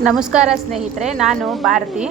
ನಮಸ್ಕಾರ ಸ್ನೇಹಿತರೆ, ನಾನು ಭಾರತಿ.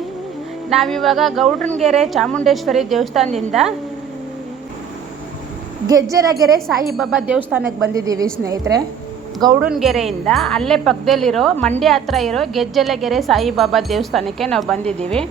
ನಾವಿವಾಗ ಗೌಡ್ರನ್ಗೆರೆ ಚಾಮುಂಡೇಶ್ವರಿ ದೇವಸ್ಥಾನದಿಂದ ಗೆಜ್ಜರಗೆರೆ ಸಾಯಿಬಾಬಾ ದೇವಸ್ಥಾನಕ್ಕೆ ಬಂದಿದ್ದೀವಿ ಸ್ನೇಹಿತರೆ. ಗೌಡನಗೆರೆಯಿಂದ ಅಲ್ಲೇ ಪಕ್ಕದಲ್ಲಿರೋ ಮಂಡ್ಯ ಹತ್ರ ಇರೋ ಗೆಜ್ಜಲಗೆರೆ ಸಾಯಿಬಾಬಾ ದೇವಸ್ಥಾನಕ್ಕೆ ನಾವು ಬಂದಿದ್ದೀವಿ.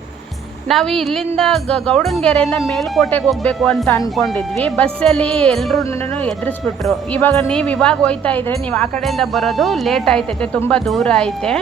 ನಾವು ಇಲ್ಲಿಂದ ಗೌಡನಗೆರೆಯಿಂದ ಮೇಲ್ಕೋಟೆಗೆ ಹೋಗಬೇಕು ಅಂತ ಅಂದ್ಕೊಂಡಿದ್ವಿ ಬಸ್ಸಲ್ಲಿ ಎಲ್ಲರೂ ಎದುರಿಸ್ಬಿಟ್ರು. ಇವಾಗ ನೀವು ಇವಾಗ ಹೋಯ್ತಾ ಇದ್ರೆ ನೀವು ಆ ಕಡೆಯಿಂದ ಬರೋದು ಲೇಟ್ ಆಯ್ತೈತೆ, ತುಂಬ ದೂರ ಐತೆ.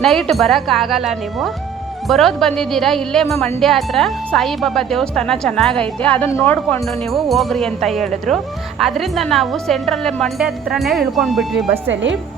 ನೈಟ್ ಬರೋಕ್ಕಾಗಲ್ಲ ನೀವು. ಬರೋದು ಬಂದಿದ್ದೀರಾ? ಇಲ್ಲೇ ಮಂಡ್ಯ ಹತ್ರ ಸಾಯಿಬಾಬಾ ದೇವಸ್ಥಾನ ಚೆನ್ನಾಗೈತೆ. ಅದನ್ನು ನೋಡಿಕೊಂಡು ನೀವು ಹೋಗ್ರಿ ಅಂತ ಹೇಳಿದ್ರು. ಅದರಿಂದ ನಾವು ಸೆಂಟ್ರಲ್ಲೇ ಮಂಡ್ಯ ಹತ್ರನೇ ಇಳ್ಕೊಂಡ್ಬಿಟ್ವಿ ಬಸ್ಸಲ್ಲಿ.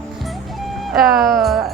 ಆ,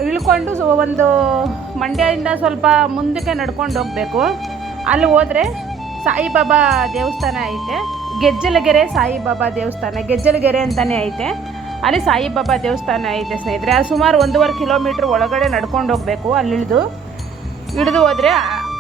ಇಳ್ಕೊಂಡು ಒಂದು ಮಂಡ್ಯದಿಂದ ಸ್ವಲ್ಪ ಮುಂದಕ್ಕೆ ನಡ್ಕೊಂಡು ಹೋಗಬೇಕು. ಅಲ್ಲಿ ಹೋದರೆ ಸಾಯಿಬಾಬಾ ದೇವಸ್ಥಾನ ಐತೆ. ಗೆಜ್ಜಲಗೆರೆ ಸಾಯಿಬಾಬಾ ದೇವಸ್ಥಾನ. ಗೆಜ್ಜಲಗೆರೆ ಅಂತಲೇ ಐತೆ. ಅಲ್ಲಿ ಸಾಯಿಬಾಬಾ ದೇವಸ್ಥಾನ ಇದೆ ಸ್ನೇಹಿತರೆ. ಅದು ಸುಮಾರು ಒಂದೂವರೆ ಕಿಲೋಮೀಟ್ರ್ ಒಳಗಡೆ ನಡ್ಕೊಂಡು ಹೋಗಬೇಕು, ಅಲ್ಲಿ ಇಳಿದು. ಹಿಡಿದು ಹೋದರೆ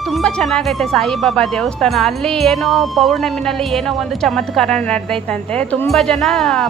ತುಂಬ ಚೆನ್ನಾಗೈತೆ ಸಾಯಿಬಾಬಾ ದೇವಸ್ಥಾನ. ಅಲ್ಲಿ ಏನೋ ಪೌರ್ಣಮಿನಲ್ಲಿ ಏನೋ ಒಂದು ಚಮತ್ಕಾರ ನಡೆದೈತಂತೆ. ತುಂಬ ಜನ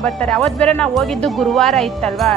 ಬರ್ತಾರೆ. ಅವತ್ತು ಬೇರೆ ನಾವು ಹೋಗಿದ್ದು ಗುರುವಾರ ಇತ್ತಲ್ವಾ?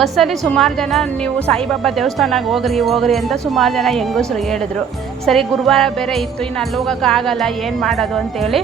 ಬಸ್ಸಲ್ಲಿ ಸುಮಾರು ಜನ ನೀವು ಸಾಯಿಬಾಬಾ ದೇವಸ್ಥಾನಕ್ಕೆ ಹೋಗ್ರಿ ಹೋಗ್ರಿ ಅಂತ ಸುಮಾರು ಜನ ಹೆಂಗಸರು ಹೇಳಿದ್ರು. ಸರಿ, ಗುರುವಾರ ಬೇರೆ ಇತ್ತು, ಇನ್ನು ಅಲ್ಲಿ ಹೋಗೋಕ್ಕಾಗಲ್ಲ ಏನು ಮಾಡೋದು ಅಂತೇಳಿ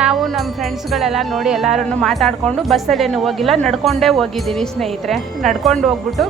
ನಾವು ನಮ್ಮ ಫ್ರೆಂಡ್ಸ್ಗಳೆಲ್ಲ ನೋಡಿ ಎಲ್ಲರೂ ಮಾತಾಡಿಕೊಂಡು ಬಸ್ಸಲ್ಲೇನು ಹೋಗಿಲ್ಲ, ನಡ್ಕೊಂಡೇ ಹೋಗಿದ್ದೀವಿ ಸ್ನೇಹಿತರೆ. ನಡ್ಕೊಂಡು ಹೋಗ್ಬಿಟ್ಟು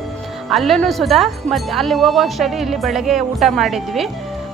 ಅಲ್ಲೂ ಸುಧಾ ಮತ್ತು ಅಲ್ಲಿ ಹೋಗೋಷ್ಟರಲ್ಲಿ ಇಲ್ಲಿ ಬೆಳಗ್ಗೆ ಊಟ ಮಾಡಿದ್ವಿ.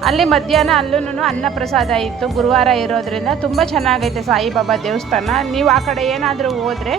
ಅಲ್ಲಿ ಮಧ್ಯಾಹ್ನ ಅಲ್ಲೂ ಅನ್ನ ಪ್ರಸಾದ ಇತ್ತು, ಗುರುವಾರ ಇರೋದ್ರಿಂದ ತುಂಬ ಚೆನ್ನಾಗೈತೆ ಸಾಯಿಬಾಬಾ ದೇವಸ್ಥಾನ. ನೀವು ಆ ಕಡೆ ಏನಾದರೂ ಹೋದರೆ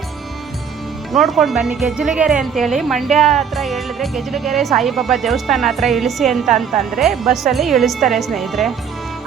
ನೋಡ್ಕೊಂಡು ಬನ್ನಿ. ಗೆಜ್ಜಲಗೆರೆ ಅಂತೇಳಿ ಮಂಡ್ಯ ಹತ್ರ ಹೇಳಿದ್ರೆ ಗೆಜ್ಜಲಗೆರೆ ಸಾಯಿಬಾಬಾ ದೇವಸ್ಥಾನ ಹತ್ರ ಇಳಿಸಿ ಅಂತ ಅಂತಂದರೆ ಬಸ್ಸಲ್ಲಿ ಇಳಿಸ್ತಾರೆ ಸ್ನೇಹಿತರೆ.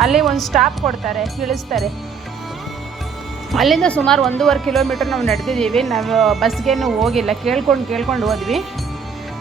ಅಲ್ಲಿ ಒಂದು ಸ್ಟಾಪ್ ಕೊಡ್ತಾರೆ, ಇಳಿಸ್ತಾರೆ. ಅಲ್ಲಿಂದ ಸುಮಾರು ಒಂದೂವರೆ ಕಿಲೋಮೀಟ್ರ್ ನಾವು ನಡೆದಿದ್ದೀವಿ. ನಾವು ಬಸ್ಗೇನು ಹೋಗಿಲ್ಲ. ಕೇಳ್ಕೊಂಡು ಕೇಳ್ಕೊಂಡು ಹೋದ್ವಿ.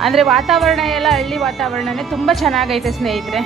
ಅಂದರೆ ವಾತಾವರಣ ಎಲ್ಲ ಹಳ್ಳಿ ವಾತಾವರಣನೇ ತುಂಬ ಚೆನ್ನಾಗೈತೆ ಸ್ನೇಹಿತರೆ.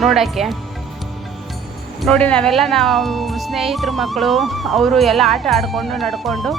ನೋಡೋಕ್ಕೆ. ನೋಡಿ, ನಾವೆಲ್ಲ ನಾವು ಸ್ನೇಹಿತರು, ಮಕ್ಕಳು, ಅವರು ಎಲ್ಲ ಆಟ ಆಡಿಕೊಂಡು, ನಡ್ಕೊಂಡು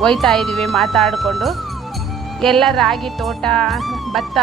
ಹೋಯ್ತಾ ಇದ್ದೀವಿ, ಮಾತಾಡಿಕೊಂಡು. ಎಲ್ಲ ರಾಗಿ ತೋಟ, ಭತ್ತ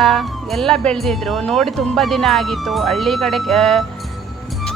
ಎಲ್ಲ ಬೆಳೆದಿದ್ರು. ನೋಡಿ, ತುಂಬ ದಿನ ಆಗಿತ್ತು. ಹಳ್ಳಿ ಕಡೆ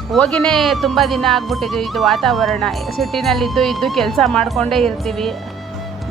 ಹೋಗಿನೇ ತುಂಬ ದಿನ ಆಗ್ಬಿಟ್ಟಿದ್ದು ಇದು ವಾತಾವರಣ. ಸಿಟಿನಲ್ಲಿದ್ದು ಇದ್ದು ಕೆಲಸ ಮಾಡಿಕೊಂಡೇ ಇರ್ತೀವಿ.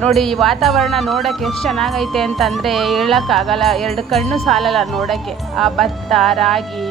ನೋಡಿ, ಈ ವಾತಾವರಣ ನೋಡೋಕ್ಕೆ ಎಷ್ಟು ಚೆನ್ನಾಗೈತೆ ಅಂತಂದರೆ ಹೇಳೋಕ್ಕಾಗಲ್ಲ. ಎರಡು ಕಣ್ಣು ಸಾಲಲ್ಲ ನೋಡೋಕ್ಕೆ. ಆ ಭತ್ತ, ರಾಗಿ,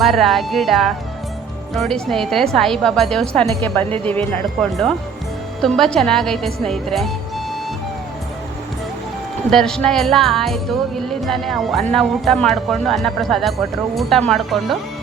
ಮರ, ಗಿಡ. ನೋಡಿ ಸ್ನೇಹಿತರೆ, ಸಾಯಿಬಾಬಾ ದೇವಸ್ಥಾನಕ್ಕೆ ಬಂದಿದ್ದೀವಿ ನಡ್ಕೊಂಡು. ತುಂಬ ಚೆನ್ನಾಗೈತೆ ಸ್ನೇಹಿತರೆ. ದರ್ಶನ ಎಲ್ಲ ಆಯಿತು. ಇಲ್ಲಿಂದನೇ ಅನ್ನ ಊಟ ಮಾಡಿಕೊಂಡು, ಅನ್ನ ಪ್ರಸಾದ ಕೊಟ್ಟರು ಊಟ ಮಾಡಿಕೊಂಡು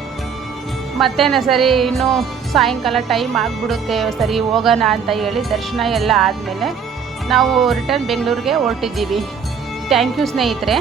ಮತ್ತೇನೆ ಸರಿ, ಇನ್ನು ಸಾಯಂಕಾಲ ಟೈಮ್ ಆಗಿಬಿಡುತ್ತೆ, ಸರಿ ಹೋಗೋಣ ಅಂತ ಹೇಳಿ ದರ್ಶನ ಎಲ್ಲ ಆದಮೇಲೆ ನಾವು ರಿಟರ್ನ್ ಬೆಂಗಳೂರಿಗೆ ಹೊರಟಿದ್ದೀವಿ. ಥ್ಯಾಂಕ್ ಯು ಸ್ನೇಹಿತರೆ.